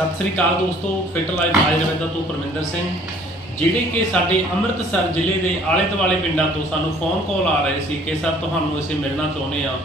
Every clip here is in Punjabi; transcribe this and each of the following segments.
ਸਤਿ ਸ੍ਰੀ ਅਕਾਲ ਦੋਸਤੋ ਫਿਟ ਲਾਈਫ ਆਯੁਰਵੇਦਾ ਤੋਂ ਪਰਮਿੰਦਰ ਸਿੰਘ। ਜਿਹੜੇ ਕਿ ਸਾਡੇ ਅੰਮ੍ਰਿਤਸਰ ਜ਼ਿਲ੍ਹੇ ਦੇ ਆਲੇ ਦੁਆਲੇ ਪਿੰਡਾਂ ਤੋਂ ਸਾਨੂੰ ਫੋਨ ਕਾਲ ਆ ਰਹੇ ਸੀ ਕਿ ਸਰ ਤੁਹਾਨੂੰ ਅਸੀਂ ਮਿਲਣਾ ਚਾਹੁੰਦੇ ਆ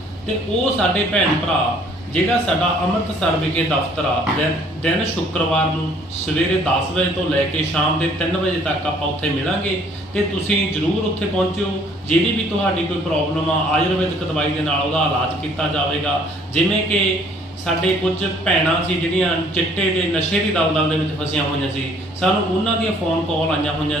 ਤੇ ਉਹ ਸਾਡੇ ਭੈਣ ਭਰਾ, ਜਿਹੜਾ ਸਾਡਾ ਅੰਮ੍ਰਿਤਸਰ ਵਿਖੇ ਦਫ਼ਤਰ ਆ, ਦਿਨ- ਦਿਨ ਸ਼ੁੱਕਰਵਾਰ ਨੂੰ ਸਵੇਰੇ 10 ਵਜੇ ਤੋਂ ਲੈ ਕੇ ਸ਼ਾਮ ਦੇ 3 ਵਜੇ ਤੱਕ ਆਪਾਂ ਉੱਥੇ ਮਿਲਾਂਗੇ। ਤੇ ਤੁਸੀਂ ਜਰੂਰ ਉੱਥੇ ਪਹੁੰਚਿਓ। ਜਿਹੜੀ ਵੀ ਤੁਹਾਡੀ ਕੋਈ ਪ੍ਰੋਬਲਮ ਆ, ਆਯੁਰਵੈਦਿਕ ਦਵਾਈ ਦੇ ਨਾਲ ਉਹਦਾ ਇਲਾਜ ਕੀਤਾ ਜਾਵੇਗਾ। ਜਿਵੇਂ ਕਿ ਸਾਡੇ ਕੁਝ ਭੈਣਾਂ ਸੀ ਜਿਹੜੀਆਂ ਚਿੱਟੇ ਦੇ ਨਸ਼ੇ ਦੀ ਦਲਦਲ ਦੇ ਵਿੱਚ ਫਸੀਆਂ ਹੋਈਆਂ ਸੀ। ਸਾਨੂੰ ਉਹਨਾਂ ਦੀਆਂ ਫੋਨ ਕਾਲ ਆਈਆਂ ਹੋਈਆਂ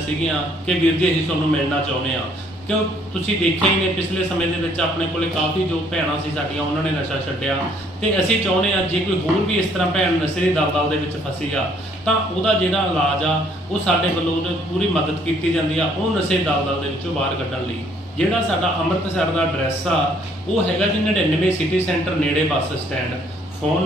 ਸੀਗੀਆਂ ਕਿ ਵੀਰ ਜੀ, ਅਸੀਂ ਤੁਹਾਨੂੰ ਮਿਲਣਾ ਚਾਹੁੰਦੇ ਆ ਕਿਉਂ? ਤੁਸੀਂ ਦੇਖਿਆ ਹੀ ਨੇ ਪਿਛਲੇ ਸਮੇਂ ਦੇ ਵਿੱਚ ਆਪਣੇ ਕੋਲੇ ਕਾਫੀ ਜੋ ਭੈਣਾਂ ਸੀ ਸਾਡੀਆਂ, ਉਹਨਾਂ ਨੇ ਨਸ਼ਾ ਛੱਡਿਆ। ਤੇ ਅਸੀਂ ਚਾਹੁੰਦੇ ਆ ਜੇ ਕੋਈ ਹੋਰ ਵੀ ਇਸ ਤਰ੍ਹਾਂ ਭੈਣ ਨਸ਼ੇ ਦੀ ਦਲਦਲ ਦੇ ਵਿੱਚ ਫਸੀ ਆ, ਤਾਂ ਉਹਦਾ ਜਿਹੜਾ ਇਲਾਜ ਆ, ਉਹ ਸਾਡੇ ਵੱਲੋਂ ਉਹਦੀ ਪੂਰੀ ਮਦਦ ਕੀਤੀ ਜਾਂਦੀ ਆ, ਉਹ ਨਸ਼ੇ ਦੀ ਦਲਦਲ ਦੇ ਵਿੱਚੋਂ ਬਾਹਰ ਕੱਢਣ ਲਈ। ਜਿਹੜਾ ਸਾਡਾ ਅੰਮ੍ਰਿਤਸਰ ਦਾ ਐਡਰੈਸ ਆ, ਉਹ ਹੈਗਾ ਜੀ 99 ਸਿਟੀ ਸੈਂਟਰ ਨੇੜੇ ਬੱਸ ਸਟੈਂਡ ਫੋਨ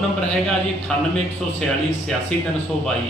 ਨੰਬਰ ਹੈਗਾ ਜੀ 9814 86322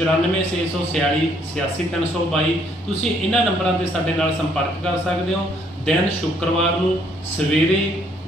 94646 86322 ਤੁਸੀਂ ਇਹਨਾਂ ਨੰਬਰਾਂ ਤੇ ਸਾਡੇ ਨਾਲ ਸੰਪਰਕ ਕਰ ਸਕਦੇ ਹੋ। ਦਿਨ ਸ਼ੁੱਕਰਵਾਰ ਨੂੰ ਸਵੇਰੇ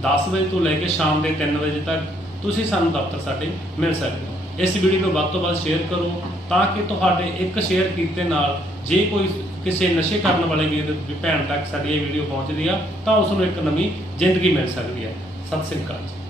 10 ਵਜੇ ਤੋਂ ਲੈ ਕੇ ਸ਼ਾਮ ਦੇ 3 ਵਜੇ ਤੱਕ ਤੁਸੀਂ ਸਾਨੂੰ ਦਫ਼ਤਰ ਸਾਡੇ ਮਿਲ ਸਕਦੇ ਹੋ। ਇਸ ਵੀਡੀਓ ਨੂੰ ਵੱਧ ਤੋਂ ਵੱਧ ਸ਼ੇਅਰ ਕਰੋ ਤਾਂ ਕਿ ਤੁਹਾਡੇ ਇੱਕ ਸ਼ੇਅਰ ਕੀਤੇ ਨਾਲ ਜੇ ਕੋਈ ਕਿਸੇ ਨਸ਼ੇ ਕਰਨ ਵਾਲੇ ਵੀਰ ਦੀ ਭੈਣ ਤੱਕ ਸਾਡੀ ਇਹ ਵੀਡੀਓ ਪਹੁੰਚਦੀ ਆ ਤਾਂ ਉਸ ਨੂੰ ਇੱਕ ਨਵੀਂ ਜ਼ਿੰਦਗੀ ਮਿਲ ਸਕਦੀ ਹੈ ਸਤਿ ਸ੍ਰੀ ਅਕਾਲ ਜੀ।